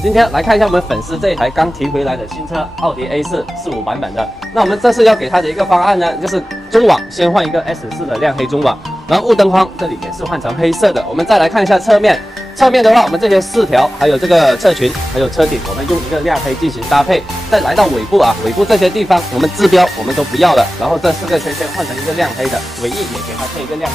今天来看一下我们粉丝这一台刚提回来的新车，奥迪 A4 四五版本的。那我们这次要给它的一个方案呢，就是中网先换一个 S 四的亮黑中网，然后雾灯框这里也是换成黑色的。我们再来看一下侧面，侧面的话，我们这些饰条，还有这个侧裙，还有车顶，我们用一个亮黑进行搭配。再来到尾部啊，尾部这些地方，我们字标我们都不要了，然后这四个圈圈换成一个亮黑的，尾翼也给它贴一个亮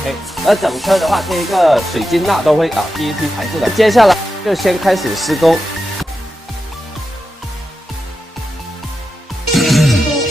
黑。而整车的话，贴一个水晶蜡都会啊 PET 材质的。接下来就先开始施工。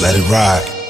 Let it ride.